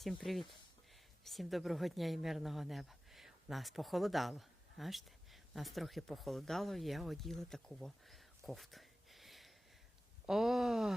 Всім привіт! Всім доброго дня і мирного неба. У нас похолодало. Бачите? У нас трохи похолодало, я оділа таку кофту. О,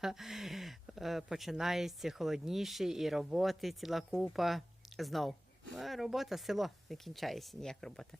починається холодніше і роботи ціла купа. Знов. Е, Робота, село не кінчається ніяк робота.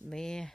Ми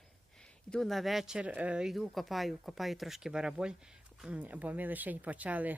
йду на вечір, е, йду, копаю, копаю трошки бараболь, бо ми лише почали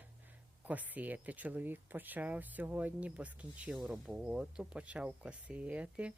косити. Чоловік почав сьогодні, бо скінчив роботу, почав косити.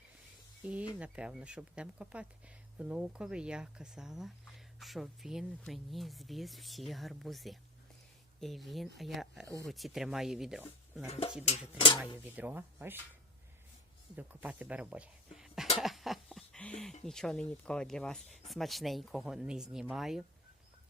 І напевно, що будемо копати. Внукові я казала, що він мені звіз всі гарбузи. І він, а я у руці тримаю відро. На руці дуже тримаю відро. Бачите? Іду копати бараболь. Нічого нині такого для вас смачненького не знімаю.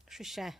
Що ще?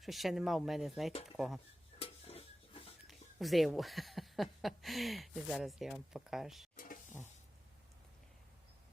Що ще нема у мене, знаєте, такого взриву. І зараз я вам покажу. О.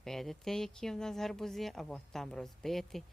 Видите, які в нас гарбузи? А от там розбитий.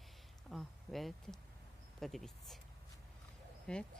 О, видите? Подивіться. Видите?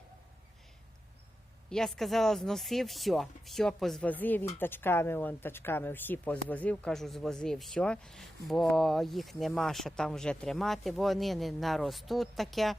Я сказала, зносив все, все позвозив, він тачками, вон тачками всі позвозив, кажу, звозив все, бо їх нема що там вже тримати, бо вони не наростуть таке.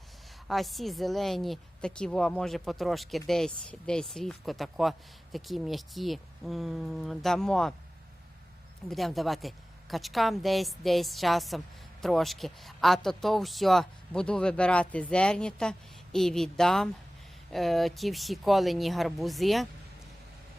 А всі зелені, такі, во, може, потрошки десь, десь рідко тако, такі м'які дамо. Будемо давати качкам десь, десь часом трошки. А то то все буду вибирати зерніта і віддам е, ті всі колені гарбузи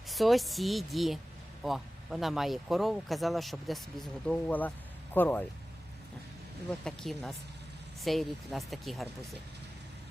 сусіді. О, вона має корову, казала, що буде собі згодовувала корові. І от такі в нас цей рік в нас такі гарбузи.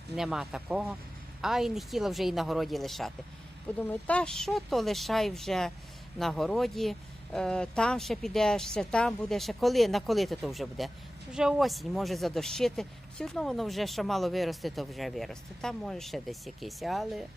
Нема такого, а і не хотіла вже і на городі лишати. Подумаю, та що то лишай вже на городі, е, там ще підеш, там буде, ще коли, на коли то, то вже буде. Вже осінь може задощити. Все одно воно вже що мало виросте, то вже виросте. Там може ще десь якийсь, але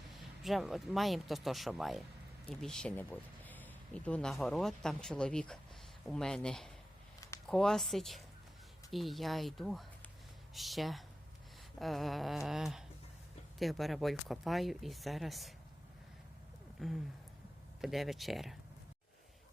вже маємо то, то, що має. І більше не буде. Йду на город, там чоловік у мене косить, і я йду ще тих бараболь копаю і зараз буде вечеря.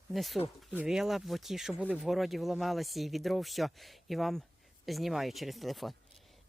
Несу і вила, бо ті, що були в городі, вламалися, і відро, все, і вам знімаю через телефон.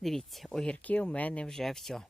Дивіться, огірки у мене вже все.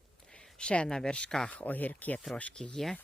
Ще на вершках огірки трошки є.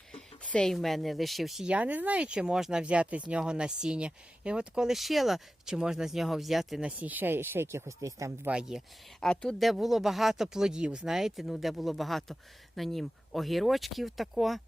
Цей в мене лишився. Я не знаю, чи можна взяти з нього насіння. Я його тако лишила, чи можна з нього взяти насіння. Ще, ще якихось десь там два є. А тут, де було багато плодів, знаєте, ну де було багато на нім огірочків тако.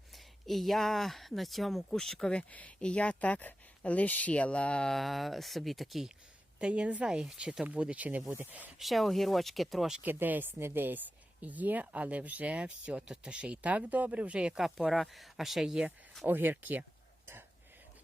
І я на цьому кущикові, і я так лишила собі такий. Та я не знаю, чи то буде, чи не буде. Ще огірочки трошки десь, не десь є, але вже все. То, то ще і так добре, вже яка пора, а ще є огірки.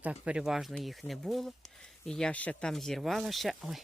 Так переважно їх не було. І я ще там зірвала ще. Ой,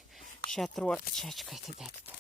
ще трошки. Чекайте, де тут?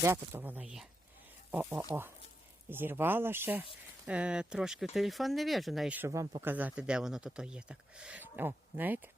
Де тут воно є? О-о-о. Зірвала ще е, трошки в телефон не вижу, навіть, щоб вам показати, де воно тут є. так. О, знаєте?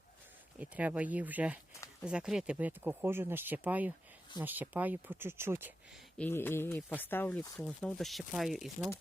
І треба їх вже закрити, бо я тако ходжу, нащипаю, нащипаю по чуть-чуть і, і поставлю, потім знову дощипаю і знов.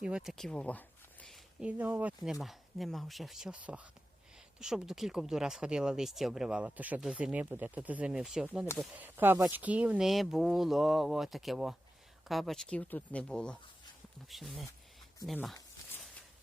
І от такі вово. І ну от нема, нема вже, все сохне. То щоб до кілька б раз ходила, листя обривала, то що до зими буде, то до зими все одно не буде. Кабачків не було. О, таке во. Кабачків тут не було. В общем, не, нема.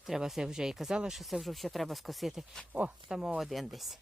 Треба це вже і казала, що це вже все треба скосити. О, там один десь.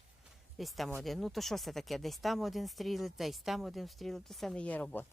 Десь там один. Ну то що це таке? Десь там один стрілить, десь там один стрілить, то це не є робота.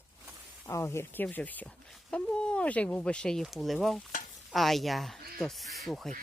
А огірки вже все. Та може, якби би ще їх уливав. А я, то слухайте,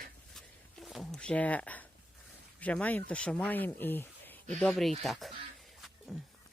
вже, вже маємо то, що маємо, і, і добре і так.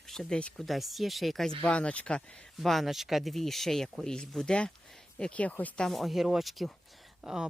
Ще десь кудись є, ще якась баночка, баночка дві ще якоїсь буде, якихось там огірочків,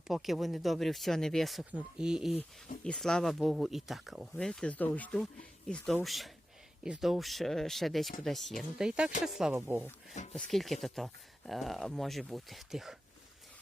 поки вони добре все не висохнуть. І, і, і слава Богу, і так. О, видите, здовж йду і здовж, і здовж е, ще десь кудись є. Ну та і так ще слава Богу. То скільки то, то е, може бути тих,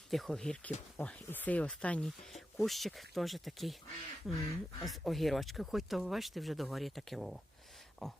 тих огірків. О, і цей останній кущик теж такий м, з огірочка. Хоч то, бачите, вже догорі таке. О. О.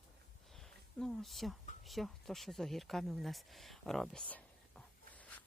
Ну, все, все, то, що з огірками у нас робиться. О.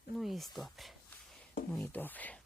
Ну і добре. Ну і добре.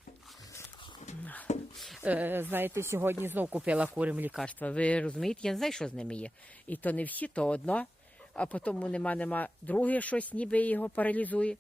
Знаєте, сьогодні знов купила курим лікарства. Ви розумієте, я не знаю, що з ними є. І то не всі, то одно, а потім нема, нема друге щось, ніби його паралізує.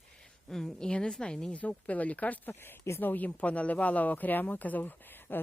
Я не знаю, нині знову купила лікарства і знову їм поналивала окремо. Казав е,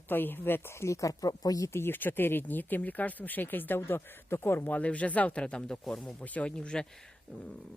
той ветлікар про- поїти їх 4 дні тим лікарством, ще якесь дав до, до корму, але вже завтра дам до корму, бо сьогодні вже,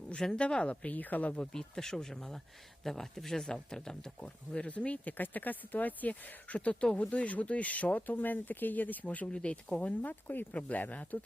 вже не давала. Приїхала в обід, та що вже мала давати? Вже завтра дам до корму. Ви розумієте? Якась така ситуація, що то то годуєш, годуєш, що то в мене таке є десь. Може в людей такого немає такої проблеми. А тут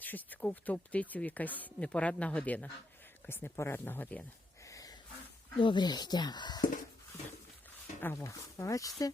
щось такого в ту птицю якась непорадна година. Якась непорадна година. Добре, йдемо. Або, бачите,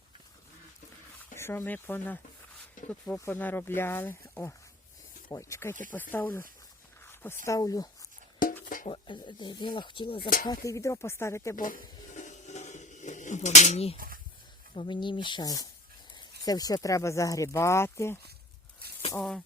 що ми пона... тут понаробляли. О, ой, чекайте, поставлю, поставлю. О, е, Біла хотіла запхати відро поставити, бо, бо мені, бо мені мішає. Це все треба загрібати. О.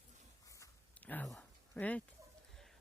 Або, видите?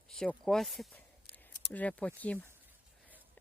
Все косить. Вже потім.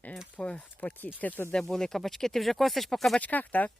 Е, По, по ті, ти тут, де були кабачки. Ти вже косиш по кабачках, так?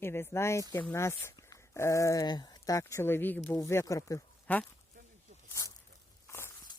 І ви знаєте, в нас е, так чоловік був викропив. Га?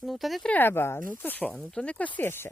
Ну, то не треба. Ну то що? Ну то не коси ще.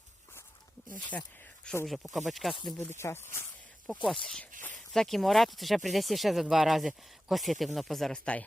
Ну, ще. Що вже по кабачках не буде часу? Покосиш. Так і морати, то ще прийдеться ще за два рази косити, воно позаростає.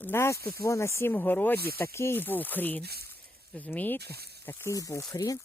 У нас тут во, на сім городі такий був хрін. Розумієте? Такий був хрін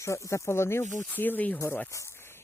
що заполонив був цілий город.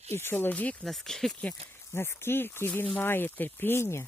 І чоловік, наскільки, наскільки він має терпіння,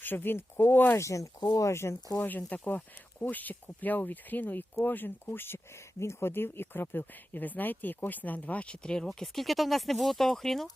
щоб він кожен, кожен, кожен тако кущик купляв від хріну, і кожен кущик він ходив і кропив. І ви знаєте, якось на два чи три роки. Скільки то в нас не було того хріну?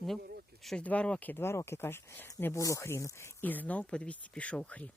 Не, щось два роки, два роки, каже, не було хріну. І знов по 200 пішов хрін.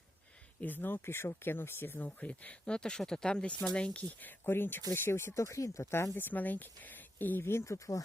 І знов пішов, кинувся знов хрін. Ну, то що, то там десь маленький корінчик лишився, то хрін, то там десь маленький. І він тут о,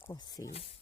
косив.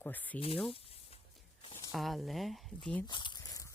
Косив, але він,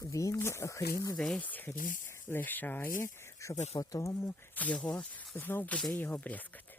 він хрін весь хрін лишає, щоб потім його знов буде його бризкати.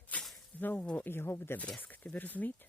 Знову його буде бризкати. Ви розумієте?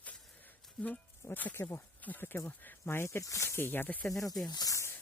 Ну, от таке во, от во. Має терпічки. Я би це не робила.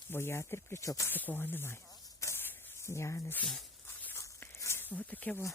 Бо я терплячок такого не маю. Я не знаю. Ось таке во.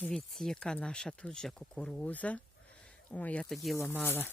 Дивіться, яка наша тут же кукуруза. О, я тоді ламала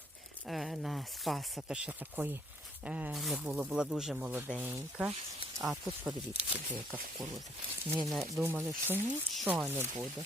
на спаса, то ще такої е, не було, була дуже молоденька. А тут подивіться, де яка кукуруза. Ми думали, що нічого не буде.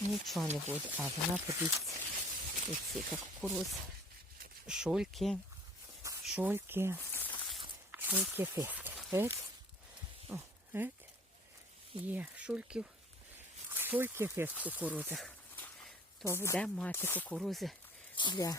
Нічого не буде. А вона подивіться, ось яка кукуруза. Шульки, шульки. Шульки фест. Є шульків. Шульки фест в кукурузах. То будемо мати кукурузи для,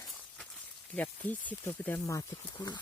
для птиці, то будемо мати кукурузи.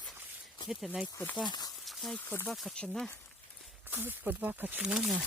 Видите, навіть по два, навіть по два качана, навіть по два качана на,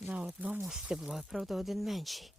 на одному стебло. Правда, один менший.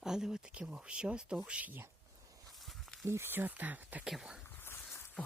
Але от таке во, все здовж є. І все там таке. О.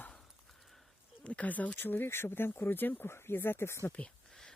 Казав чоловік, що будемо курудзинку в'язати в снопи,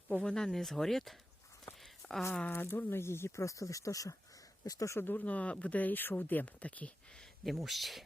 бо вона не згорить, а дурно її просто лише то, що, лише то, що дурно буде йшов дим такий димущий.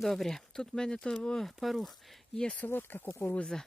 Добре, тут в мене то пару є солодка кукуруза.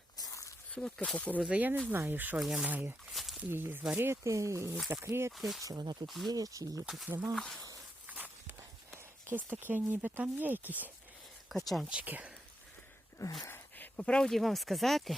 Солодка кукуруза. Я не знаю, що я маю. Її зварити, її закрити, чи вона тут є, чи її тут нема. Якесь таке ніби там є якісь качанчики. По правді вам сказати,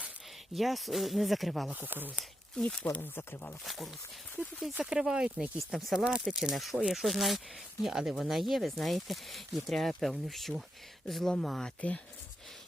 я не закривала кукурузи. Ніколи не закривала кукурудзу. Люди десь закривають на якісь там салати чи на що, я що знаю. Ні, але вона є, ви знаєте, її треба, певно, всю зламати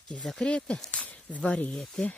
і закрити, зварити,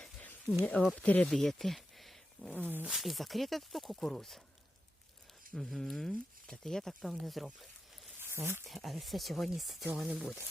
обтеребити і закрити ту кукурудзу. Угу. Та я так певно зроблю. Знаєте, але це сьогодні цього не буде.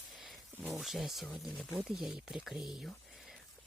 Бо вже сьогодні не буде, я її прикрию.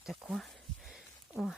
Тако. О,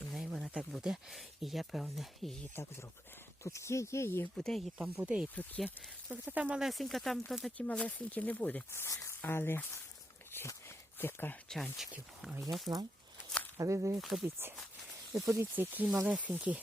і неї вона так буде. І я, певне, її так зроблю. Тут є, є, їх буде, і там буде, і тут є. Тобто та малесенька, там то на ті малесенькі не буде. Але тих качанчиків. А я знаю. А ви, ви подивіться. Ви подивіться, які малесенькі,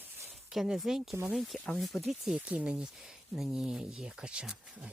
таке низенькі, маленькі, а ви подивіться, який на ній, на ній є качан. Ой,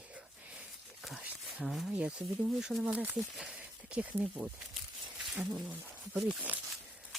а, я собі думаю, що на малесенькі такі таких не буде. А ну, ну, ну, подивіться.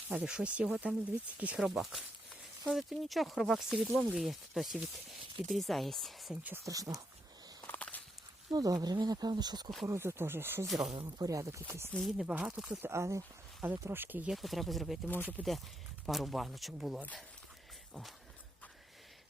Але щось його там, дивіться, якийсь хробак. Але то нічого, хробак всі відломлює, то всі від, відрізається. Це нічого страшного. Ну добре, ми напевно, що з кукурудзою теж щось зробимо. Порядок якийсь. Ну, її небагато тут, але, але трошки є, то треба зробити. Може буде пару баночок було. О.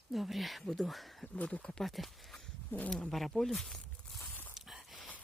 Добре, буду, буду копати бараболю.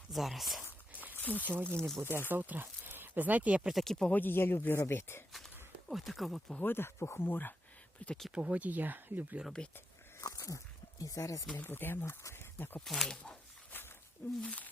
Зараз. Ну, сьогодні не буде, а завтра. Ви знаєте, я при такій погоді я люблю робити. Ось така погода похмура. При такій погоді я люблю робити. І зараз ми будемо накопаємо.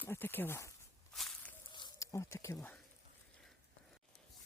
Отаке во. Отаке во.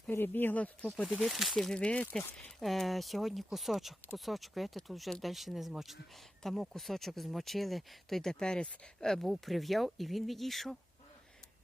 Перебігла тут подивитися, ви видите, е, сьогодні кусочок, кусочок, видите, тут вже далі не змочено. Тому кусочок змочили, той де перець е, був прив'яв і він відійшов.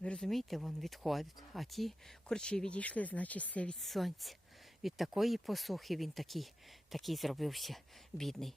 Ви розумієте, він відходить. А ті корчі відійшли, значить, це від сонця. Від такої посухи він такий, такий зробився бідний.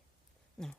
Ну,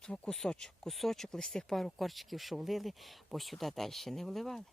тут кусочок, кусочок, лише тих пару корчиків, що влили, бо сюди далі не вливали.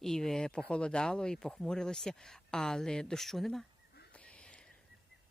І е, похолодало, і похмурилося, але дощу нема.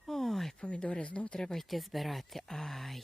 Ой, помідори знов треба йти збирати. Ай.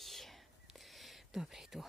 Добре, йду.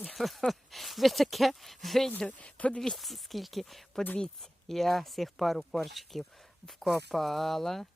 Ви таке виділи? Подивіться, скільки, подивіться. Я цих пару корчиків вкопала.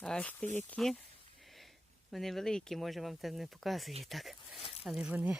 Аж ти які. Вони великі, може вам там не показує так, але вони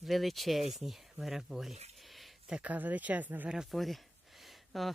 величезні бараболі. Така величезна бараболі. О.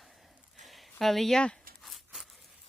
Але я,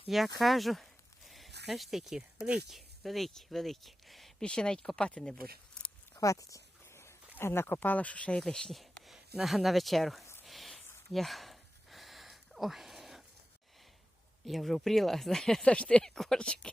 я кажу, знаєш такі, великі, великі, великі. Більше навіть копати не буду. Хватить. Накопала, що ще й лишні на, на вечеру. Я. Ой. Я вже впріла, завжди корчики.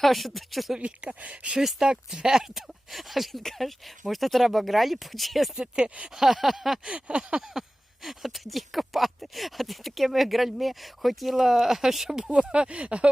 Кажу до чоловіка, щось так твердо. А він каже, може, треба гралі почистити, а тоді копати. А ти такими гральми хотіла, щоб було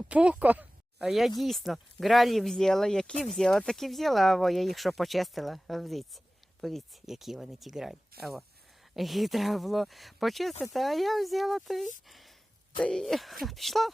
пухко. А я дійсно гралі взяла, які взяла, такі взяла, а я їх що почистила. А Подивіться, подивіться, які вони ті гралі. А во. Їх треба було почистити, а я взяла та й, та й пішла.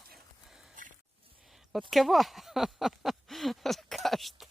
От кого? Кажете.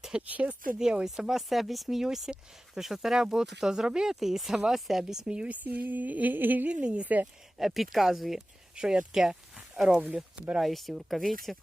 Та чисто дивись, сама себе сміюся. То що треба було то зробити, і сама себе сміюся, і, і, і він мені це підказує, що я таке роблю. Збираюся в рукавицю,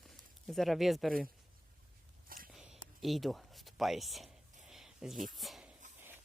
зараз визберу і йду, ступаюся звідси.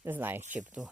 Не знаю, чи буду.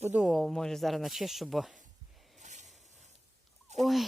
Буду, може, зараз начищу, бо. Ой,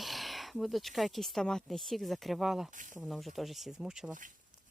будочка якийсь томатний сік закривала, то вона вже теж всі змучила.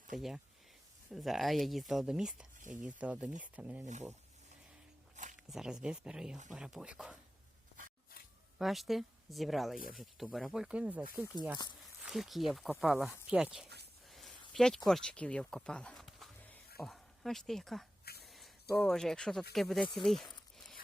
То я. А я їздила до міста. Я їздила до міста, мене не було. Зараз визберу його барабольку. Бачите, зібрала я вже ту барабольку. Я не знаю, скільки я, скільки я вкопала. П'ять. Корчиків я вкопала. О, бачите, яка. Боже, якщо тут таке буде цілий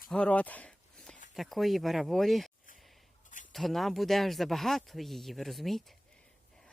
город такої бараболі, то нам буде аж забагато її, ви розумієте?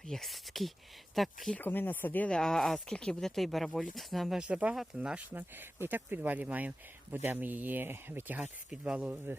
Як ски- так кілько ми насадили, а, а скільки буде тої бараболі, то нам аж забагато. Наш нам. І так в підвалі маємо, будемо її витягати з підвалу, ви-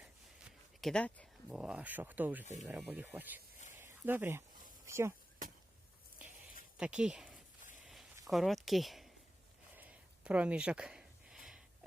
викидати. Бо а що, хто вже тої бараболі хоче? Добре, все. Такий короткий проміжок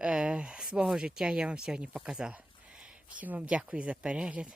е, свого життя я вам сьогодні показала. Всім вам дякую за перегляд.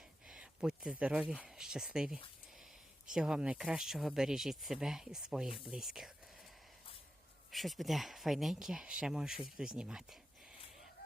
Будьте здорові, щасливі. Всього вам найкращого, бережіть себе і своїх близьких. Щось буде файненьке, ще може щось буду знімати.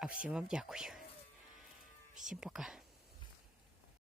А всім вам дякую. Всім пока.